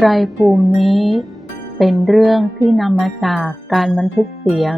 ไตรภูมินี้เป็นเรื่องที่นำมาจากการบันทึกเสียง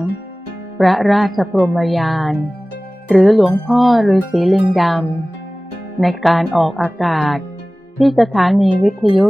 พระราชพรมยาน หรือหลวงพ่อฤาษีลิงดำในการออกอากาศ ที่สถานีวิทยุ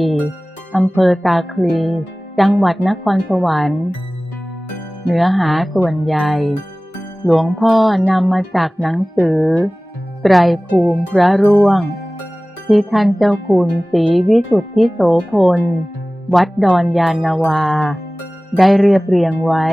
04 อำเภอตาคลี จังหวัดนครสวรรค์ เนื้อหาส่วนใหญ่ หลวงพ่อนำมาจากหนังสือ ไตรภูมิพระร่วง ที่ท่านเจ้าคุณศรีวิสุทธิโสพล วัดดอนยานนาวา ได้เรียบเรียงไว้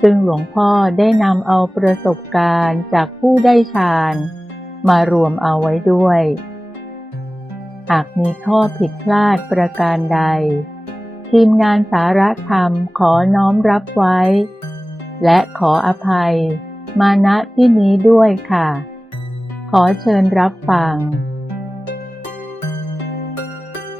ซึ่งหลวงพ่อได้นำเอาประสบการณ์จากผู้ได้ฌานมารวมเอาไว้ด้วย หากมีข้อผิดพลาดประการใด ทีมงานสารธรรมขอน้อมรับไว้ และขออภัย มาณที่นี้ด้วยค่ะ ขอเชิญรับฟัง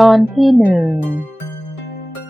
ตอนที่หนึ่ง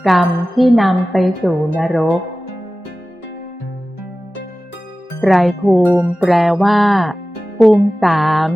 กรรมที่นำไปสู่นรก ไตรภูมิแปลว่า ภูมิสาม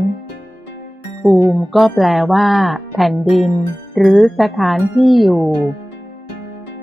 ภูมิก็แปลว่า แผ่นดิน หรือสถานที่อยู่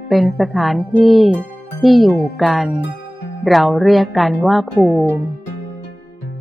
เป็นสถานที่ที่อยู่กัน เราเรียกกันว่าภูมิ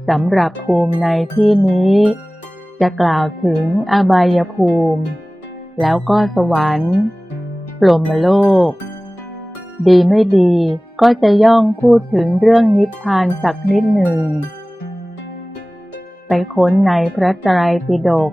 สำหรับภูมิในที่นี้ จะกล่าวถึงอบายภูมิ แล้วก็สวรรค์พรมโลก ดีไม่ดีก็จะย่องพูดถึงเรื่องนิพพานสักนิดหนึ่ง ไปค้นในพระไตรปิฎก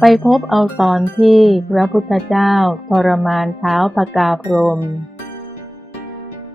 ไปพบเอาตอนที่พระพุทธเจ้าทรมานเท้าปกาพรม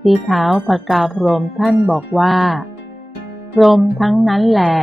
ที่เท้าปกาพรมท่านบอกว่า พรมทั้งนั้นแหละ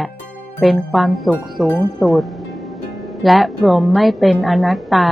เป็นความสุขสูงสุด และพรหมไม่เป็นอนัตตา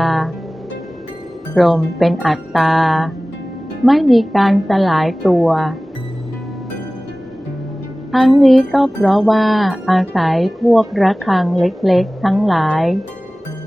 พรหมเป็นอัตตา ไม่มีการสลายตัว ทั้งนี้ก็เพราะว่าอาศัยพวกระฆังเล็กๆทั้งหลาย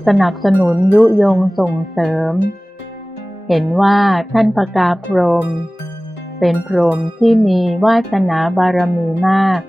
สนับสนุนยุยงส่งเสริม เห็นว่าท่านปกาพรหมเป็นพรหมที่มีวาสนาบารมีมาก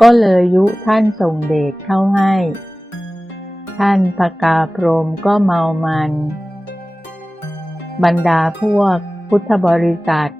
ก็เลยยุท่านส่งเดชเข้าให้ ท่านปกาพรมก็เมามัน บรรดาพวกพุทธบริษัท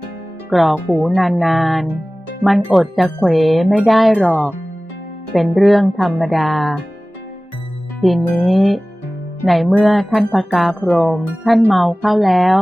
กรอกหูนานๆ มันอดจะเขวไม่ได้หรอก เป็นเรื่องธรรมดา ทีนี้ในเมื่อท่านปกาพรมท่านเมาเข้าแล้ว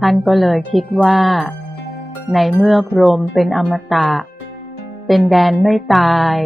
ท่านก็เลยคิดว่า ในเมื่อพรมเป็นอมตะ เป็นแดนไม่ตาย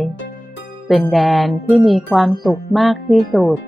เป็นแดนที่มีความสุขมากที่สุด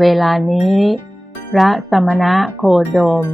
เวลานี้ พระสมณะโคดม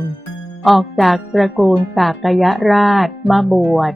ออกจากตระกูลสากยราชมาบวช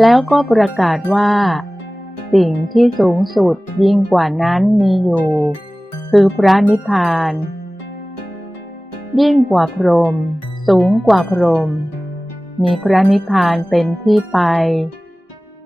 แล้วก็ประกาศว่า สิ่งที่สูงสุดยิ่งกว่านั้นมีอยู่ คือพระนิพพาน ยิ่งกว่าพรหมสูงกว่าพรหมมีพระนิพพานเป็นที่ไป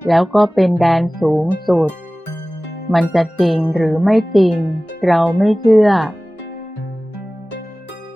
แล้วก็เป็นแดนสูงสุด มันจะจริงหรือไม่จริง เราไม่เชื่อ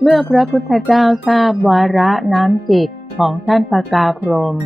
เมื่อพระพุทธเจ้าทราบวาระน้ำจิตของท่านปกาพรม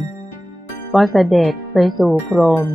ก็เสด็จไปสู่พรม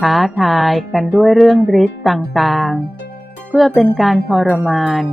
ท้าทายกันด้วยเรื่องฤทธิ์ต่างๆ เพื่อเป็นการทรมาน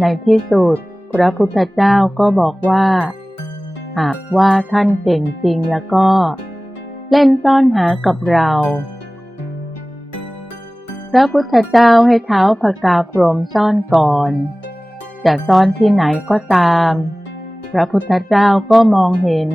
ในที่สุด พระพุทธเจ้าก็บอกว่า หากว่าท่านเก่งจริงแล้วก็ เล่นซ่อนหากับเรา พระพุทธเจ้าให้เท้าพกาพรมซ่อนก่อน จะซ่อนที่ไหนก็ตาม พระพุทธเจ้าก็มองเห็น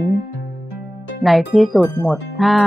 ในที่สุดหมดท่า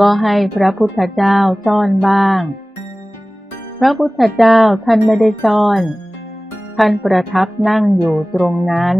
ก็ให้พระพุทธเจ้าซ่อนบ้าง พระพุทธเจ้าท่านไม่ได้ซ่อน ท่านประทับนั่งอยู่ตรงนั้น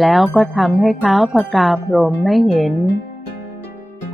แล้วก็ทำให้เท้าพกาพรมไม่เห็น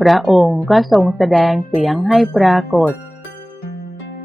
พระองค์ก็ทรงแสดงเสียงให้ปรากฏ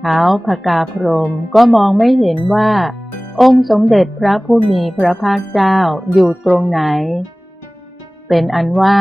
เท้าพกาพรหมก็มองไม่เห็นว่า องค์สมเด็จพระผู้มีพระภาคเจ้าอยู่ตรงไหน เป็นอันว่า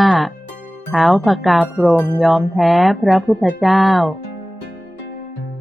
เท้าพกาพรหมยอมแพ้พระพุทธเจ้า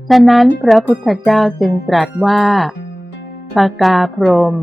ฉะนั้นพระพุทธเจ้าจึงตรัสว่าพกาพรหม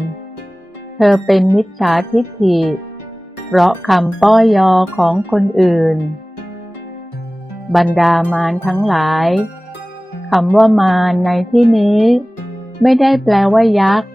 เธอเป็นมิจฉาทิฏฐิ เพราะคำป้อยยอของคนอื่น บรรดามารทั้งหลาย คำว่ามารในที่นี้ ไม่ได้แปลว่ายักษ์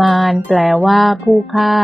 มารแปลว่าผู้ฆ่า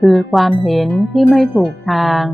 คือความเห็นที่ไม่ถูกทาง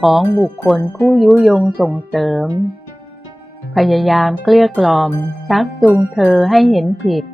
ของบุคคลผู้ยุยงส่งเสริม พยายามเกลี้ยกล่อม ชักจูงเธอให้เห็นผิด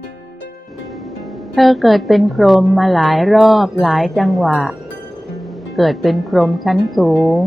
เธอเกิดเป็นพรหมมาหลายรอบหลายจังหวะ เกิดเป็นพรหมชั้นสูง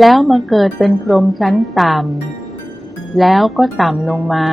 แล้วมาเกิดเป็นพรหมชั้นต่ำ แล้วก็ต่ำลงมา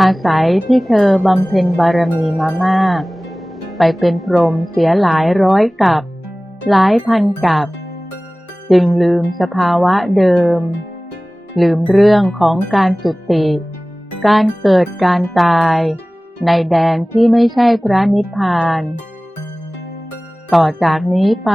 อาศัยที่เธอบำเพ็ญบารมีมามาก ไปเป็นพรหมเสียหลายร้อยกับ หลายพันกับ จึงลืมสภาวะเดิม ลืมเรื่องของการจุติ การเกิดการตาย ในแดนที่ไม่ใช่พระนิพพาน ต่อจากนี้ไป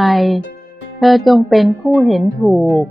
เธอจงเป็นผู้เห็นถูก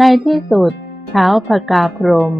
ในที่สุดเท้าพกาพรหม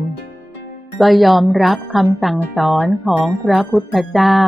ก็ยอมรับคำสั่งสอนของพระพุทธเจ้า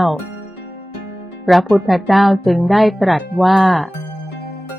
พระพุทธเจ้าจึงได้ตรัสว่า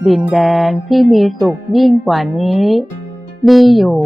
ดินแดนที่มีสุขยิ่งกว่านี้มีอยู่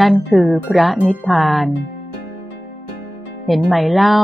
นั่นคือพระนิพพาน เห็นไหมเล่า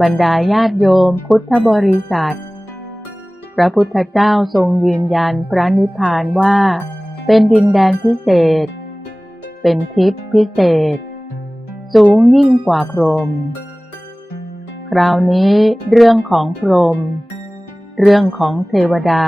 บรรดาญาติโยมพุทธบริษัท พระพุทธเจ้าทรงยืนยันพระนิพพานว่า เป็นดินแดนพิเศษ เป็นทิพย์พิเศษ สูงยิ่งกว่าพรหม คราวนี้เรื่องของพรหม เรื่องของเทวดา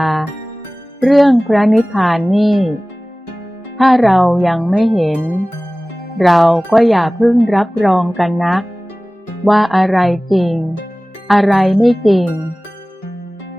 เรื่องพระนิพพานนี่ ถ้าเรายังไม่เห็น เราก็อย่าเพิ่งรับรองกันนัก ว่าอะไรจริง อะไรไม่จริง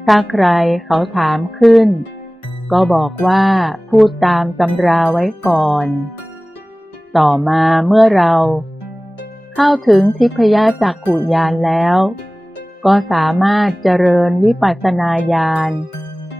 ถ้าใครเขาถามขึ้น ก็บอกว่าพูดตามตำราไว้ก่อน ต่อมาเมื่อเรา เข้าถึงทิพยจักขุญาณแล้ว ก็สามารถเจริญวิปัสสนาญาณ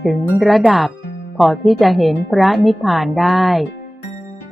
ถึงระดับพอที่จะเห็นพระนิพพานได้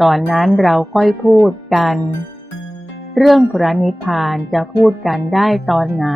ตอนนั้นเราค่อยพูดกัน เรื่องพระนิพพานจะพูดกันได้ตอนไหน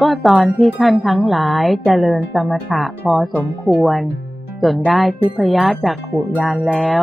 ก็ตอนที่ท่านทั้งหลายเจริญสมถะพอสมควร จนได้ทิพยจักขุญาณแล้ว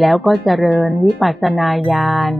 แล้วก็เจริญวิปัสสนาญาณ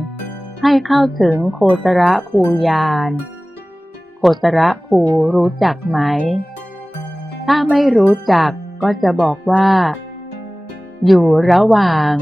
ให้เข้าถึงโคตรภูญาณโคตรภูรู้จักไหม ถ้าไม่รู้จักก็จะบอกว่า อยู่ระหว่าง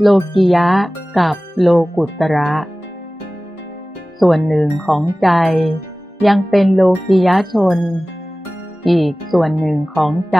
โลกิยะกับโลกุตระ ส่วนหนึ่งของใจ ยังเป็นโลกิยชน อีกส่วนหนึ่งของใจ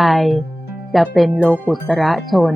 จะเป็นโลกุตระชน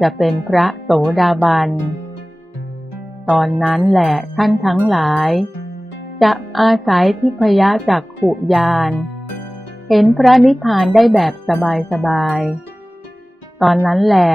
จะเป็นพระโสดาบัน ตอนนั้นแหละท่านทั้งหลาย จะอาศัยทิพยจากขุยานเห็นพระนิพพานได้แบบสบายๆ ตอนนั้นแหละ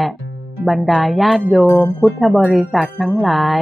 บรรดาญาติโยมพุทธบริษัททั้งหลาย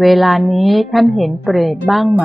เวลานี้ท่านเห็นเปรตบ้างไหม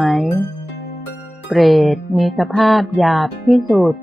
เปรตมีสภาพหยาบที่สุด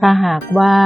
ถ้าหากว่า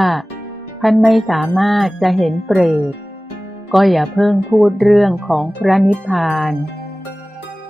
ท่านไม่สามารถจะเห็นเปรต ก็อย่าเพิ่งพูดเรื่องของพระนิพพาน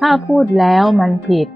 ถ้าพูดแล้วมันผิด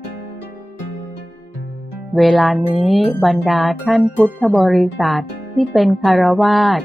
เวลานี้บรรดาท่านพุทธบริษัทที่เป็นคารวาส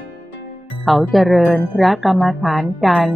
เขาเจริญพระกรรมฐานกัน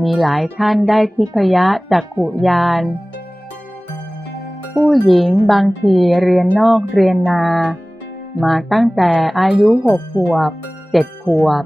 มีหลายท่านได้ทิพยะจักขุยาน ผู้หญิงบางทีเรียนนอกเรียนนา มาตั้งแต่อายุหกขวบเจ็ดขวบ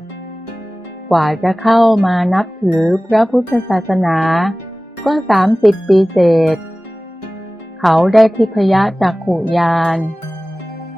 กว่าจะเข้ามานับถือพระพุทธศาสนา ก็สามสิบปีเศษ เขาได้ทิพยะจักขุยาน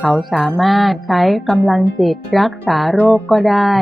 เขาสามารถใช้กำลังจิตรักษาโรคก็ได้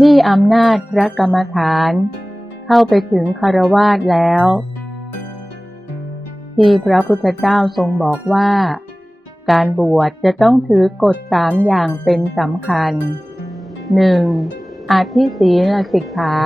นี่อำนาจพระกรรมฐาน เข้าไปถึงคารวาสแล้ว ที่พระพุทธเจ้าทรงบอกว่า การบวชจะต้องถือกฎสามอย่างเป็นสำคัญ 1. อาทิศีลสิกขา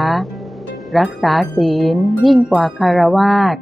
รักษาศีลยิ่งกว่าคารวาส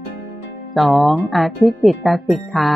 2. อาทิจิตตสิกขา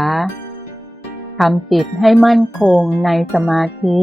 ทำจิตให้มั่นคงในสมาธิ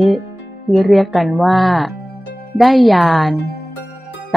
ที่เรียกกันว่า ได้ญาณ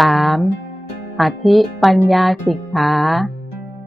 3. อธิปัญญาสิกขา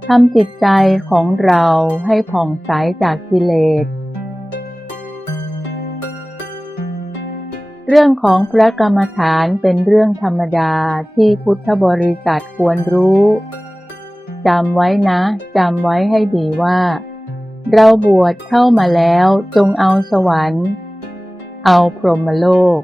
ทำจิตใจของเราให้ผ่องใสจากกิเลส เรื่องของพระกรรมฐานเป็นเรื่องธรรมดาที่พุทธบริษัทควรรู้จำไว้นะจำไว้ให้ดีว่า เราบวชเข้ามาแล้วจงเอาสวรรค์ เอาพรหมโลก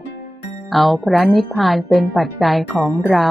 เอาพระนิพพานเป็นปัจจัยของเรา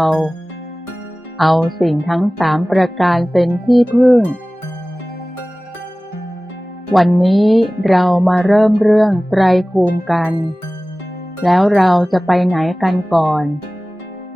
เอาสิ่งทั้งสามประการเป็นที่พึ่ง วันนี้เรามาเริ่มเรื่องไตรภูมิกัน แล้วเราจะไปไหนกันก่อน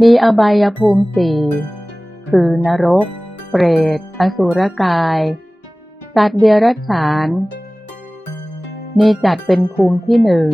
มีอบายภูมิสี่คือนรก เปรต อสุรกาย สัตว์เดรัจฉาน นี่จัดเป็นภูมิที่หนึ่ง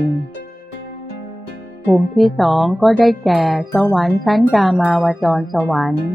ภูมิที่สองก็ได้แก่สวรรค์ชั้นกามาวจรสวรรค์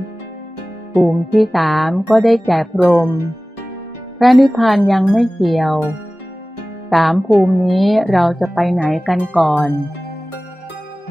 ภูมิที่สามก็ได้แก่พรหมพระนิพพานยังไม่เกี่ยวสามภูมินี้เราจะไปไหนกันก่อน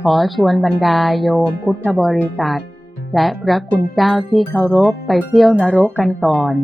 ขอชวนบรรดาโยมพุทธบริษัท และพระคุณเจ้าที่เคารพไปเที่ยวนรกกันก่อน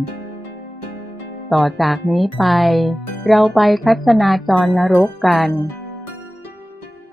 ต่อจากนี้ไป เราไปทัศนาจรนรกกัน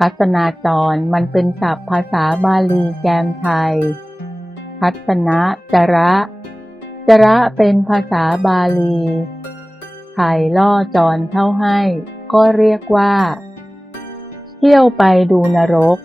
ทัศนาจรมันเป็นศัพท์ภาษาบาลีแกมไทยทัศนะจระจระเป็นภาษาบาลีไข่ล่อจรเข้าให้ ก็เรียกว่า เที่ยวไปดูนรก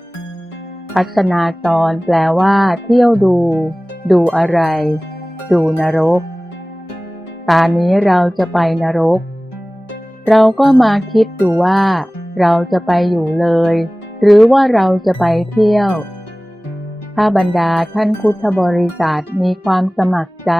ทัศนาจรแปลว่า เที่ยวดู ดูอะไร ดูนรก ตอนนี้เราจะไปนรก เราก็มาคิดดูว่า เราจะไปอยู่เลย หรือว่าเราจะไปเที่ยว ถ้าบรรดาท่านพุทธบริษัทมีความสมัครใจ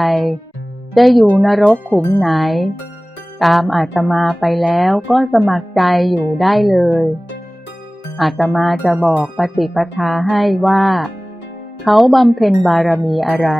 จะอยู่นรกขุมไหน ตามอาตมาไปแล้วก็สมัครใจอยู่ได้เลย อาตมาจะบอกปฏิปทาให้ว่า เขาบำเพ็ญบารมีอะไร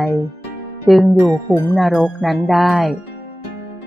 จึงอยู่ขุมนรกนั้นได้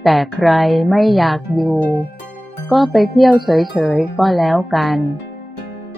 แต่ใครไม่อยากอยู่ ก็ไปเที่ยวเฉยๆก็แล้วกัน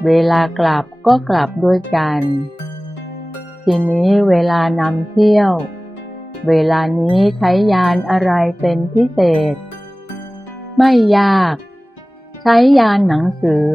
เวลากลับก็กลับด้วยกัน ทีนี้เวลานำเที่ยว เวลานี้ใช้ยานอะไรเป็นพิเศษ ไม่ยาก ใช้ยานหนังสือ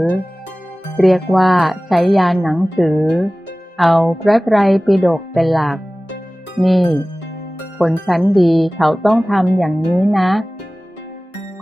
เรียกว่าใช้ยานหนังสือ เอาพระไตรปิฎกเป็นหลัก นี่ คนชั้นดีเขาต้องทำอย่างนี้นะ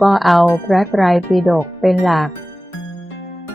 ก็เอาพระไตรปิฎกเป็นหลัก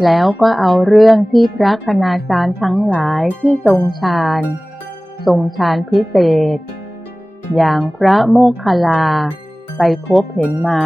แล้วก็เอาเรื่องที่พระคณาจารย์ทั้งหลายที่ทรงฌาน ทรงฌานพิเศษ อย่างพระโมคคัลลาไปพบเห็นมา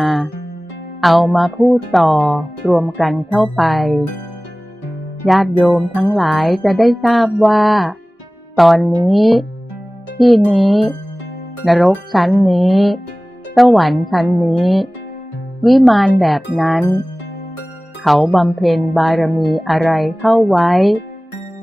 เอามาพูดต่อรวมกันเข้าไป ญาติโยมทั้งหลายจะได้ทราบว่า ตอนนี้ ที่นี้ นรกชั้นนี้ สวรรค์ชั้นนี้ วิมานแบบนั้น เขาบำเพ็ญบารมีอะไรเข้าไว้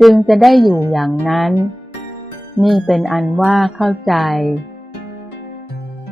จึงจะได้อยู่อย่างนั้น นี่เป็นอันว่าเข้าใจ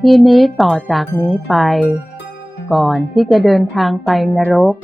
ที่นี้ต่อจากนี้ไป ก่อนที่จะเดินทางไปนรก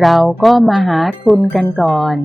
เราก็มาหาทุนกันก่อน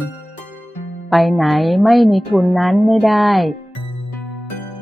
ไปไหนไม่มีทุนนั้นไม่ได้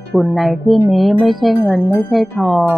ทุนในที่นี้ไม่ใช่เงินไม่ใช่ทอง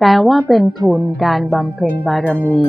แต่ว่าเป็นทุนการบำเพ็ญบารมี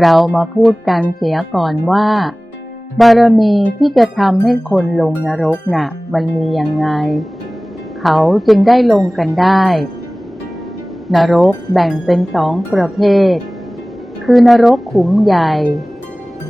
เรามาพูดกันเสียก่อนว่า บารมีที่จะทำให้คนลงนรกน่ะ มันมียังไง เขาจึงได้ลงกันได้ นรกแบ่งเป็นสองประเภท คือนรกขุมใหญ่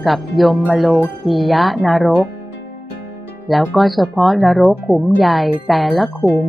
กับยมโลกียะนรก แล้วก็เฉพาะนรกขุมใหญ่แต่ละขุม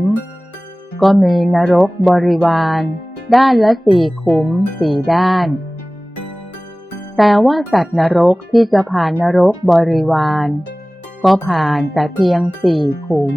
ก็มีนรกบริวาร ด้านละสี่ขุมสี่ด้าน แต่ว่าสัตว์นรกที่จะผ่านนรกบริวาร ก็ผ่านแต่เพียงสี่ขุม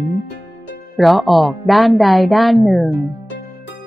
เพราะออกด้านใดด้านหนึ่ง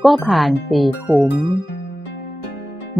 ก็ผ่านสี่ขุม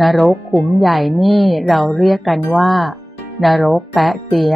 นรกขุมใหญ่นี่เราเรียกกันว่า นรกแปะเสีย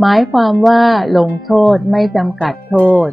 หมายความว่าลงโทษไม่จำกัดโทษ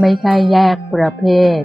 ไม่ใช่แยกประเภท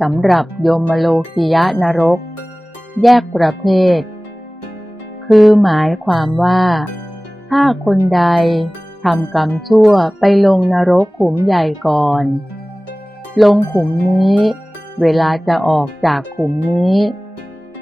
สำหรับโยมโลกิยะนรก แยกประเภท คือหมายความว่า ถ้าคนใดทำกรรมชั่วไปลงนรกขุมใหญ่ก่อน ลงขุมนี้ เวลาจะออกจากขุมนี้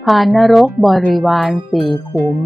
ผ่านนรกบริวารสี่ขุม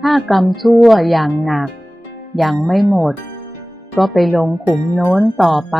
ถ้ากรรมชั่วอย่างหนัก ยังไม่หมด ก็ไปลงขุมโน้นต่อไป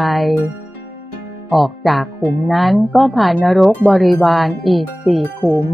ออกจากขุมนั้นก็ผ่านนรกบริวารอีกสี่ขุม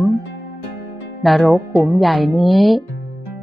นรกขุมใหญ่นี้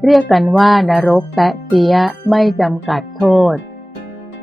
เรียกกันว่านรกแปะเจียะไม่จำกัดโทษ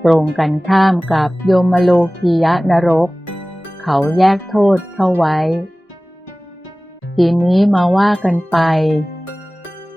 ตรงกันข้ามกับโยมโลกียะนรก เขาแยกโทษเข้าไว้ ทีนี้มาว่ากันไป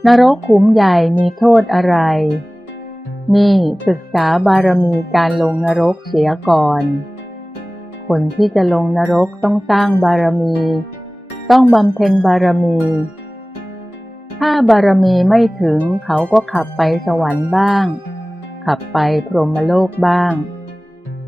นรกขุมใหญ่มีโทษอะไร นี่ศึกษาบารมีการลงนรกเสียก่อน คนที่จะลงนรกต้องสร้างบารมี ต้องบำเพ็ญบารมี ถ้าบารมีไม่ถึงเขาก็ขับไปสวรรค์บ้าง ขับไปพรหมโลกบ้าง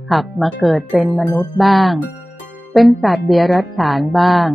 ขับมาเกิดเป็นมนุษย์บ้าง เป็นสัตว์เดรัจฉานบ้าง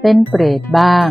เป็นเปรตบ้าง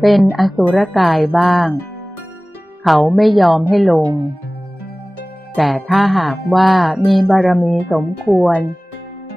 เป็นอสุรกายบ้าง เขาไม่ยอมให้ลง แต่ถ้าหากว่ามีบารมีสมควร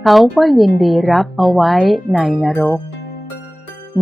เขาก็ยินดีรับเอาไว้ในนรก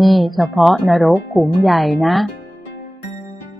นี่เฉพาะนรกขุมใหญ่นะ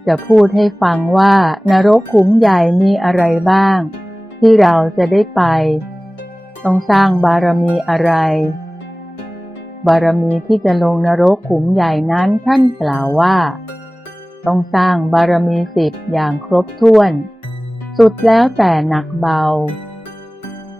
จะพูดให้ฟังว่านรกขุมใหญ่มีอะไรบ้าง ที่เราจะได้ไป ต้องสร้างบารมีอะไร บารมีที่จะลงนรกขุมใหญ่นั้นท่านกล่าวว่า ต้องสร้างบารมีสิบอย่างครบถ้วน สุดแล้วแต่หนักเบา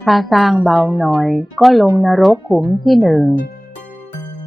ถ้าสร้างเบาหน่อยก็ลงนรกขุมที่หนึ่ง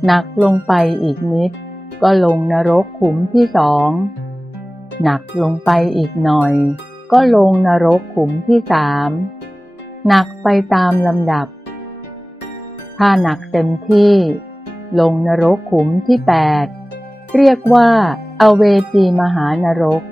หนักลงไปอีกนิด ก็ลงนรกขุมที่สอง หนักลงไปอีกหน่อย ก็ลงนรกขุมที่สาม หนักไปตามลำดับ ถ้าหนักเต็มที่ ลงนรกขุมที่แปดเรียกว่าอเวจีมหานรก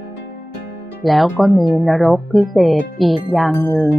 แล้วก็มีนรกพิเศษอีกอย่างหนึ่ง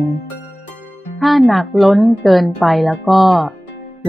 ถ้าหนักล้นเกินไปแล้วก็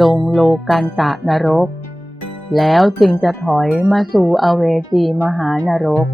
ลงโลกันตะนรก แล้วจึงจะถอยมาสู่อเวจีมหานรก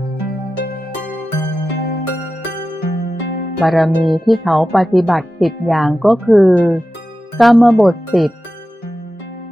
บารมีที่เขาปฏิบัติสิบอย่างก็คือกรรมบทสิบ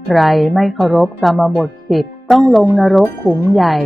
ใครไม่เคารพกรรมบทสิบต้องลงนรกขุมใหญ่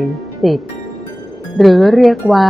สิบหรือเรียกว่า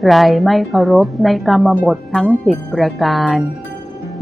ใครไม่เคารพในกรรมบททั้งสิบประการ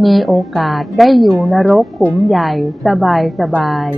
มีโอกาสได้อยู่นรกขุมใหญ่สบายสบาย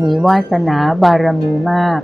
มีวาสนาบารมีมาก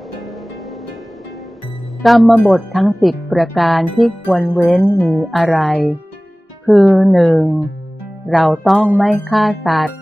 กรรมบททั้งสิบประการที่ควรเว้นมีอะไร คือหนึ่งเราต้องไม่ฆ่าสัตว์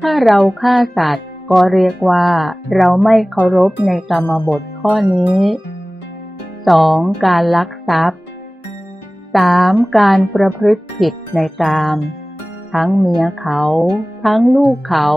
ถ้าเราฆ่าสัตว์ก็เรียกว่าเราไม่เคารพในกรรมบทข้อนี้ 2. การลักทรัพย์ 3. การประพฤติผิดในกาม ทั้งเมียเขา ทั้งลูกเขา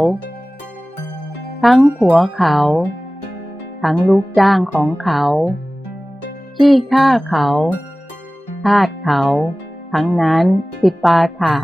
ทั้งผัวเขา ทั้งลูกจ้างของเขาขี้ฆ่าเขาทาสเขา ทั้งนั้นสิปาถะ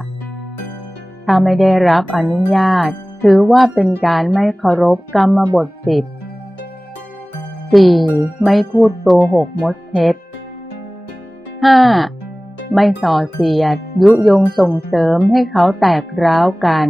ถ้าไม่ได้รับอนุญาต ถือว่าเป็นการไม่เคารพกรรมบทสิบ 4. ไม่พูดโกหกมดเท็จ 5. ไม่ส่อเสียด ยุยงส่งเสริมให้เขาแตกร้าวกัน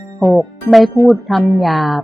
6. ไม่พูดคำหยาบ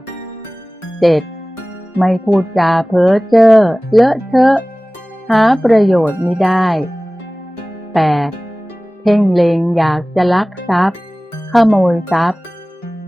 7. ไม่พูดจาเพ้อเจ้อเลอะเทอะ หาประโยชน์ไม่ได้ 8. เพ่งเลงอยากจะลักทรัพย์ ขโมยทรัพย์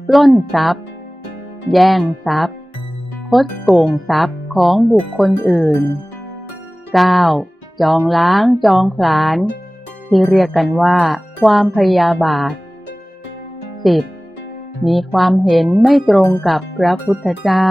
ปล้นทรัพย์ แย่งทรัพย์ คดโกงทรัพย์ของบุคคลอื่น 9. จองล้างจองผลาญที่เรียกกันว่า ความพยาบาท 10. มีความเห็นไม่ตรงกับพระพุทธเจ้า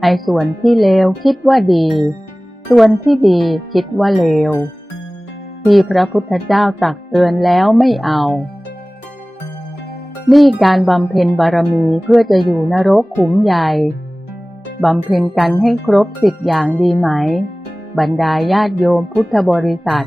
ไอ้ส่วนที่เลวคิดว่าดี ส่วนที่ดีคิดว่าเลว ที่พระพุทธเจ้าตักเตือนแล้วไม่เอานี่การบำเพ็ญบารมีเพื่อจะอยู่นรกขุมใหญ่ บำเพ็ญกันให้ครบสิบอย่างดีไหม บรรดาญาติโยมพุทธบริษัท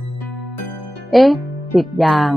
เอ๊ะสิบอย่าง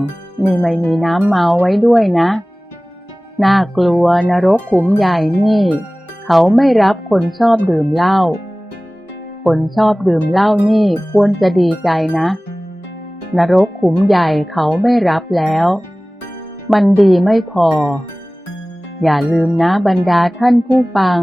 นี่ไม่มีน้ำเมาไว้ด้วยนะ น่ากลัวนรกขุมใหญ่นี่ เขาไม่รับคนชอบดื่มเหล้า คนชอบดื่มเหล้านี่ควรจะดีใจนะ นรกขุมใหญ่เขาไม่รับแล้ว มันดีไม่พอ อย่าลืมนะบรรดาท่านผู้ฟัง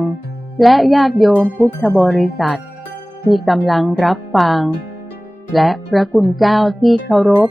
และญาติโยมพุทธบริษัท ที่กำลังรับฟัง และพระคุณเจ้าที่เคารพ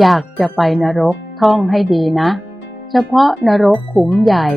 อยากจะไปนรกท่องให้ดีนะ เฉพาะนรกขุมใหญ่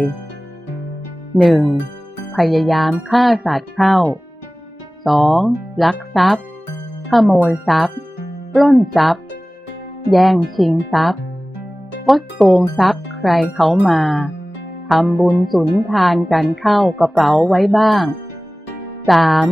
1. พยายามฆ่าสัตว์เข้า 2. ลักทรัพย์ ขโมยทรัพย์ ปล้นทรัพย์ แย่งชิงทรัพย์คดโกงทรัพย์ใครเขามา ทำบุญสุนทานกันเข้ากระเป๋าไว้บ้าง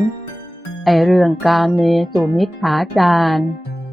3. ไอเรื่องกาเมสุมิจฉาจาร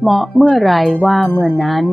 เหมาะเมื่อไรว่าเมื่อนั้น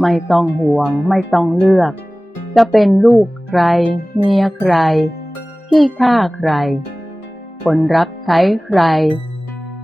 ไม่ต้องห่วงไม่ต้องเลือก จะเป็นลูกใคร เมียใคร ที่ฆ่าใคร คนรับใช้ใคร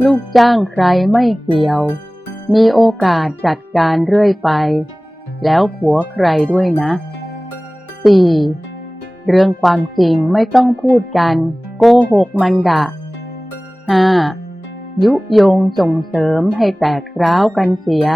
ลูกจ้างใครไม่เกี่ยว มีโอกาสจัดการเรื่อยไป แล้วผัวใครด้วยนะ 4. เรื่องความจริงไม่ต้องพูดกัน โกหกมันดะ 5. ยุยงส่งเสริมให้แตกร้าวกันเสีย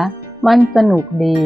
มันสนุกดี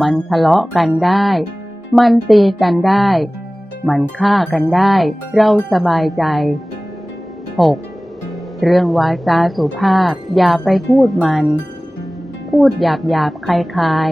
มันทะเลาะกันได้ มันตีกันได้ มันฆ่ากันได้ เราสบายใจ 6. เรื่องวาจาสุภาพอย่าไปพูดมัน พูดหยาบหยาบคลายคาย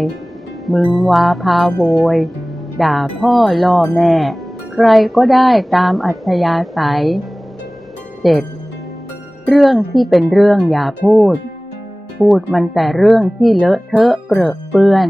มึงวาพาโวย ด่าพ่อล่อแม่ ใครก็ได้ตามอัธยาศัย 7. เรื่องที่เป็นเรื่องอย่าพูด พูดมันแต่เรื่องที่เลอะเทอะเปรอะเปื้อน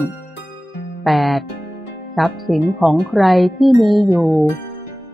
8. ทรัพย์สินของใครที่มีอยู่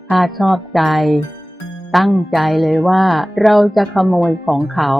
ถ้าชอบใจ ตั้งใจเลยว่าเราจะขโมยของเขา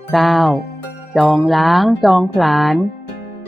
9. จองล้างจองผลาญ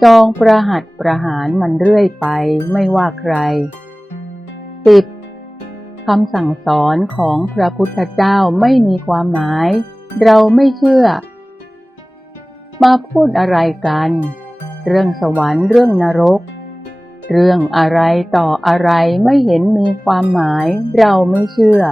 จองประหัตประหารมันเรื่อยไปไม่ว่าใคร 10. คำสั่งสอนของพระพุทธเจ้าไม่มีความหมาย เราไม่เชื่อ มาพูดอะไรกัน เรื่องสวรรค์เรื่องนรก เรื่องอะไรต่ออะไรไม่เห็นมีความหมาย เราไม่เชื่อ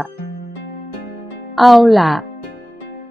เอาล่ะ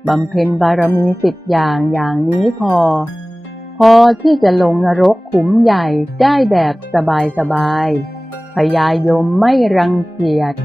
บำเพ็ญบารมีสิบอย่างอย่างนี้พอ พอที่จะลงนรกขุมใหญ่ได้แบบสบายๆ พยายมไม่รังเกียจ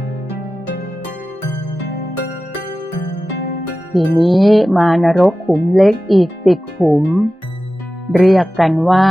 ทีนี้มานรกขุมเล็กอีกสิบขุม เรียกกันว่า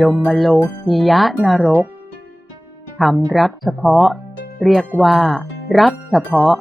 ยมโลกียะนรกทำรับเฉพาะ เรียกว่า รับเฉพาะ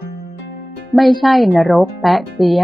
ไม่ใช่นรกแปะเสีย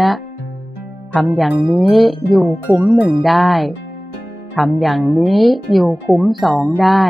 ทำอย่างนี้อยู่คุ้มหนึ่งได้ ทำอย่างนี้อยู่คุ้มสองได้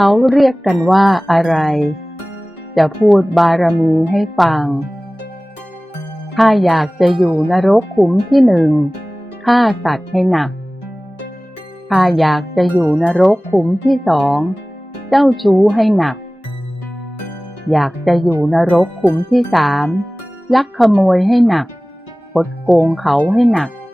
เขาเรียกกันว่าอะไร จะพูดบารมีให้ฟัง ถ้าอยากจะอยู่นรกขุมที่หนึ่งฆ่าสัตว์ให้หนัก ถ้าอยากจะอยู่นรกขุมที่สองเจ้าชู้ให้หนัก อยากจะอยู่นรกขุมที่สามลักขโมยให้หนักคดโกงเขาให้หนัก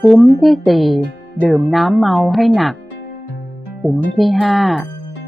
ขุมที่สี่ดื่มน้ำเมาให้หนัก ขุมที่ห้า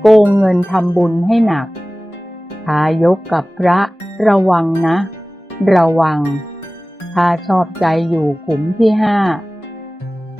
โกงเงินทำบุญให้หนักทายกกับพระระวังนะ ระวัง ถ้าชอบใจอยู่ขุมที่ห้า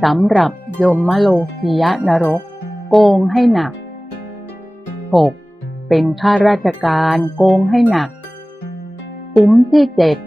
สำหรับยมโลกียนรก โกงให้หนัก 6. เป็นข้าราชการโกงให้หนัก ขุมที่เจ็ด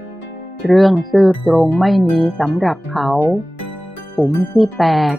เรื่องซื่อตรงไม่มีสำหรับเขา ขุมที่แปด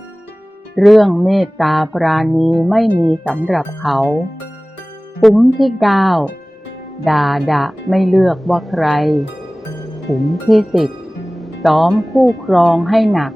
เรื่องเมตตาปราณีไม่มีสำหรับเขา ขุมที่เก้าดาดะไม่เลือกว่าใคร ขุมที่สิบซ้อมคู่ครองให้หนัก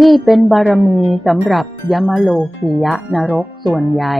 นี่เป็นบารมีสำหรับยมโลกียะนรกส่วนใหญ่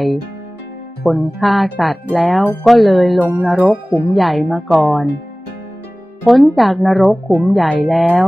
คนฆ่าสัตว์แล้วก็เลยลงนรกขุมใหญ่มาก่อน พ้นจากนรกขุมใหญ่แล้ว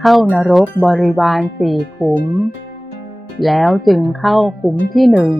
เข้านรกบริวารสี่ขุม แล้วจึงเข้าขุมที่หนึ่ง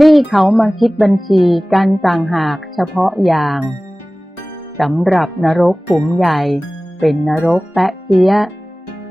นี่เขามาคิดบัญชีกันต่างหากเฉพาะอย่างสำหรับนรกขุมใหญ่ เป็นนรกแปะเสีย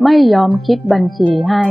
ไม่ยอมคิดบัญชีให้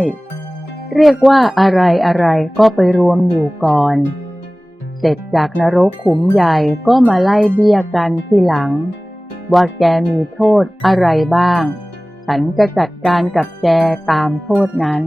เรียกว่าอะไรอะไรก็ไปรวมอยู่ก่อน เสร็จจากนรกขุมใหญ่ก็มาไล่เบี้ยกันที่หลัง ว่าแกมีโทษอะไรบ้าง ฉันจะจัดการกับแกตามโทษนั้น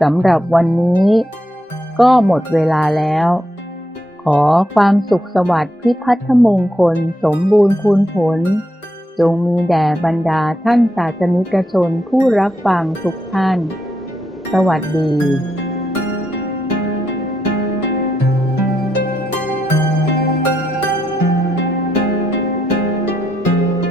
สำหรับวันนี้ก็หมดเวลาแล้ว ขอความสุขสวัสดิ์พิพัฒนมงคลสมบูรณ์พูนผล จงมีแด่บรรดาท่านศาสนิกชนผู้รับฟังทุกท่าน สวัสดี